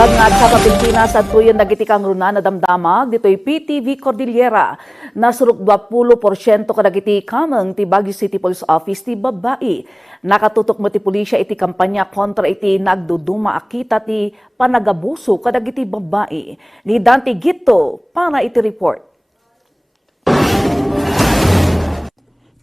Bag nga sa Pilipinas at tuyan nagitikang runa na damdamag dito'y PTV Cordillera na suruk 20% kadagiti kamang ti Baguio City Police Office ti babae. Nakatutok mo ti pulisya iti kampanya kontra iti nagduduma akita ti panagabuso kadagiti babae. Ni Dante Gito para iti report.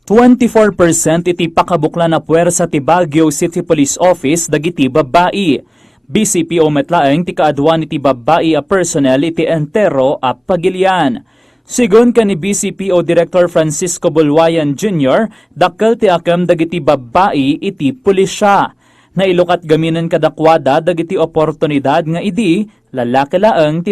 24% iti pakabukla na puwersa ti Baguio City Police Office dagiti babae. BCPO metlaeng ti kaadwan iti babae a personnel iti entero a pagilian. Sigon ka ni BCPO Director Francisco Bulwayan Jr., dakkel ti akam dagiti babae iti pulisya. Nailukat gaminan kadakwada dagiti oportunidad nga idi lalaki laeng ti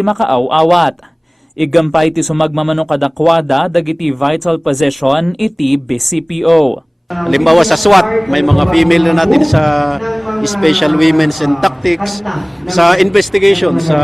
makaaw-awat. Igampay ti sumagmamano kadakwada dagiti vital possession iti BCPO. Halimbawa sa SWAT, may mga female na natin sa Special Women's and Tactics, sa investigation, sa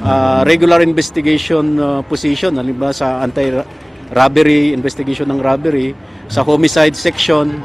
ah, regular investigation ah, position, halimbawa sa anti-robbery, investigation ng robbery, sa homicide section,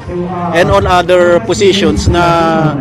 and all other positions na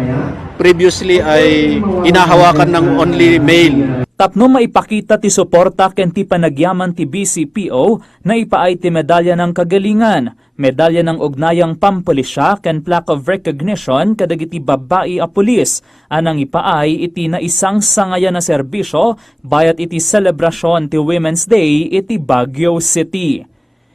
previously ay hinahawakan ng only male. Tapno maipakita ti suporta ken ti panagyaman ti BCPO na ipaay ti medalya ng kagalingan, medalya ng ugnayang pampulisya ken plaque of recognition kadagiti babae a pulis anang ipaay iti na isang sangayan na serbisyo bayat iti selebrasyon ti Women's Day iti Baguio City.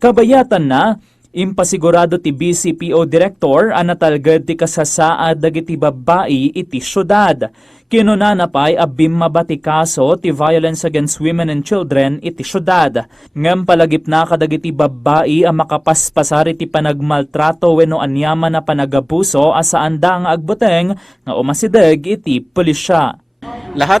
Kabayatan na, impasigurado ti BCPO Director ang natalgad ti kasasaad dagiti babae iti syudad. Kinunana pa'y abim mabati kaso ti violence against women and children iti syudad. Ngem palagip na kadagiti babae ang makapaspasari ti panagmaltrato wenno anyaman na panagabuso asaan da nga agbuteng nga umasideg iti pulisya. Lahat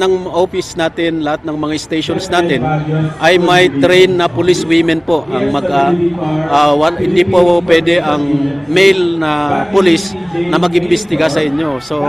ng office natin, lahat ng mga stations natin ay may train na police women po ang mag ah, ah, wan- hindi po pwede ang male na police na mag-imbestiga sa inyo. So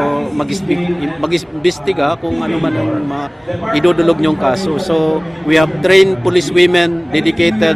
mag-imbestiga kung ano man ang ma- idudulog niyong kaso. So we have trained police women dedicated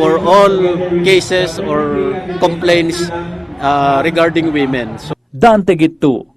for all cases or complaints ah, regarding women. So Dante Gitu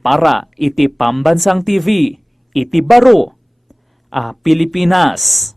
para iti Pambansang TV, iti Baro, a Pilipinas.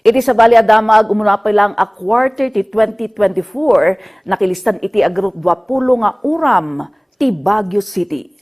Iti sa Bali Adamag, umunapay lang a quarter ti 2024, nakilistan iti a group 20 nga uram ti Baguio City.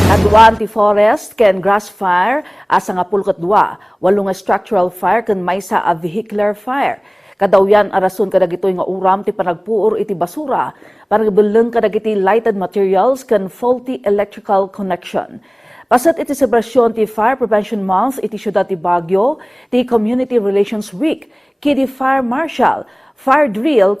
Adwan ti forest ken grass fire asa nga pulkat dua, walo nga structural fire ken maysa a vehicular fire. Kadawyan arason kadagitoy nga uram ti panagpuor iti basura, panagbileng kadagiti lighted materials ken faulty electrical connection. Pasat iti selebrasyon ti Fire Prevention Month iti syudad ti Baguio, ti Community Relations Week, kidi Fire Marshal, Fire Drill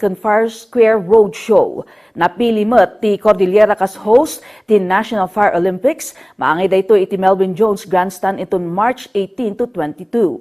ken Fire Square Road Show. Napili met ti Cordillera kas host ti National Fire Olympics, maangay dayto iti Melvin Jones Grandstand iton March 18 to 22.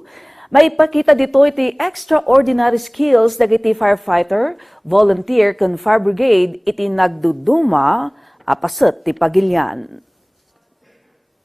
Maipakita dito iti extraordinary skills dagiti firefighter, volunteer ken fire brigade iti nagduduma apaset ti pagilyan.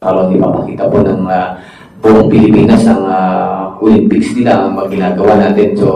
para di mapakita po ng ah, buong Pilipinas ang ah, Olympics nila ang ginagawa natin. So,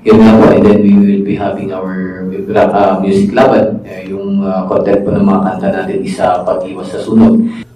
yun nga po. And then we will be having our uh, music laban. Eh, yung uh, content po ng mga kanta natin isa pag-iwas sa sunod.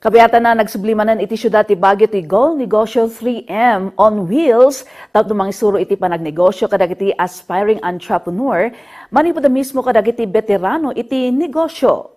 Kabiyatan na nagsublimanan iti syudad ti Baguio ti Go Negosyo 3M on Wheels. Tapno mga isuro iti panagnegosyo kadagiti aspiring entrepreneur. Manipod mismo kadagiti veterano iti negosyo.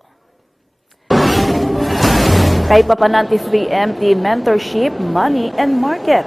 Kay papanan ti 3M ti mentorship, money and market.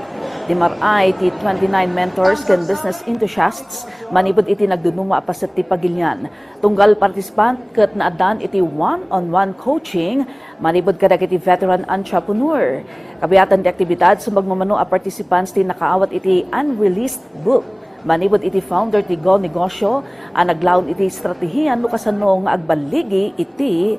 Maray ti 29 mentors ken business enthusiasts manipod iti nagdununga paset ti pagilyan. Tunggal participant ket naadan iti one-on-one coaching manipod kadag iti veteran entrepreneur. Kabiyatan ti aktibidad sa magmamano a participants ti nakaawat iti unreleased book. Manipod iti founder ti Go Negosyo ang naglaon iti strategiyan no kasano nga agbaligi iti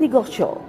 negosyo.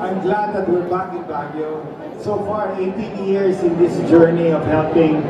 I'm glad that we're back in Baguio. So far, 18 years in this journey of helping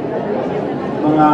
mga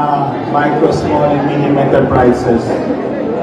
micro, small, and medium enterprises.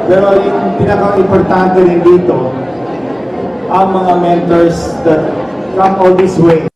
Pero yung pinaka-importante rin dito, ang mga mentors that come all this way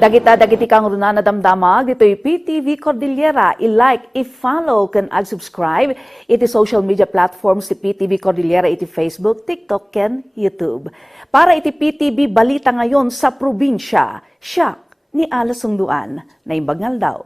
Dagita dagiti kang runa na damdamag dito'y PTV Cordillera. I-like, i-follow, kan ag-subscribe iti social media platforms ti PTV Cordillera iti Facebook, TikTok, ken YouTube. Para iti PTV Balita ngayon sa probinsya, siya ni Alas Sungduan na imbagnal daw.